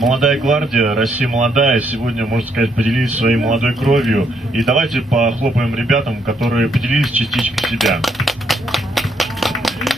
молодая гвардия, Россия молодая, сегодня, можно сказать, поделились своей молодой кровью. И давайте похлопаем ребятам, которые поделились частичкой себя.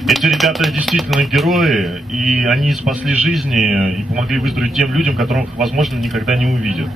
Эти ребята действительно герои, и они спасли жизни и помогли выздороветь тем людям, которых, возможно, никогда не увидят.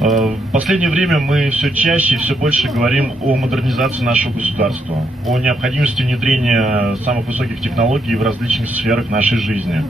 Э, последнее время мы все чаще и все больше говорим о модернизации нашего государства, о необходимости внедрения самых высоких технологий в различных сферах нашей жизни.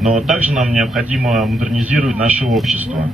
Но также нам необходимо модернизировать наше общество.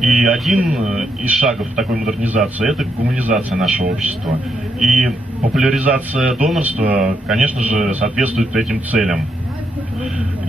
И один э, из шагов такой модернизации – это гуманизация нашего общества. И популяризация донорства, конечно же, соответствует этим целям.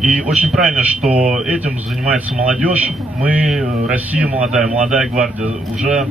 И очень правильно, что этим занимается молодежь. Мы, э, Россия молодая, молодая гвардия, уже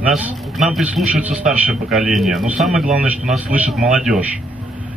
нас, к нам прислушивается старшее поколение. Но самое главное, что нас слышит молодежь.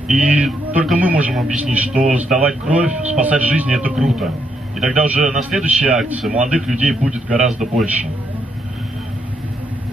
И только мы можем объяснить, что сдавать кровь, спасать жизни – это круто. И тогда уже на следующей акции молодых людей будет гораздо больше.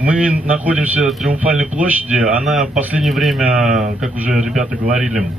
Мы находимся в Триумфальной площади. Она в последнее время, как уже ребята говорили,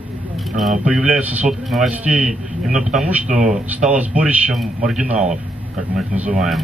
появляется сводка новостей именно потому, что стала сборищем маргиналов, как мы их называем.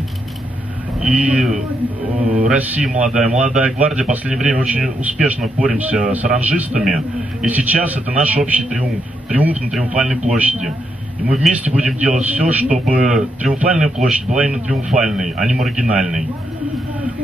И э, Россия молодая, молодая гвардия в последнее время очень успешно боремся с оранжистами. И сейчас это наш общий триумф. Триумф на Триумфальной площади. И мы вместе будем делать все, чтобы Триумфальная площадь была именно триумфальной, а не маргинальной.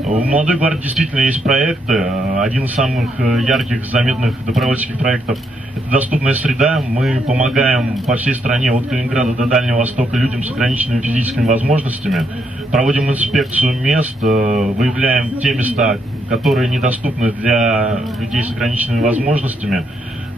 У молодой гвардии действительно есть проекты. Один из самых э, ярких, заметных добровольческих проектов – это доступная среда. Мы помогаем по всей стране, от Калининграда до Дальнего Востока, людям с ограниченными физическими возможностями. Проводим инспекцию мест, э, выявляем те места, которые недоступны для людей с ограниченными возможностями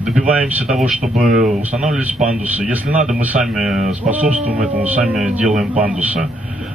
добиваемся того, чтобы устанавливались пандусы. Если надо, мы сами способствуем этому, сами делаем пандусы.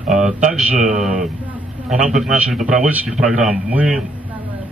А, также в рамках наших добровольческих программ мы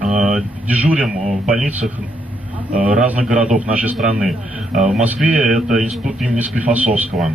а, дежурим в больницах а, разных городов нашей страны. В Москве это институт имени Склифосовского.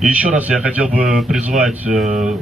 И еще раз я хотел бы призвать э,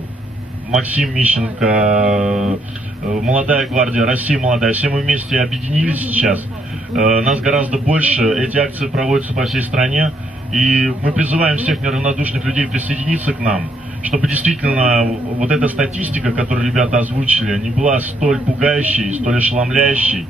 Максим Мищенко, э, молодая гвардия, Россия молодая, все мы вместе объединились сейчас – Э, нас гораздо больше. Эти акции проводятся по всей стране. И мы призываем всех неравнодушных людей присоединиться к нам, чтобы действительно вот эта статистика, которую ребята озвучили, не была столь пугающей, столь ошеломляющей.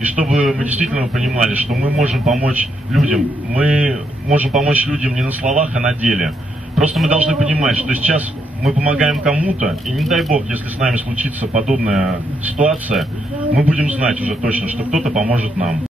И чтобы мы действительно понимали, что мы можем помочь людям. Мы можем помочь людям не на словах, а на деле. Просто мы должны понимать, что сейчас мы помогаем кому-то, и не дай бог, если с нами случится подобная ситуация, мы будем знать уже точно, что кто-то поможет нам.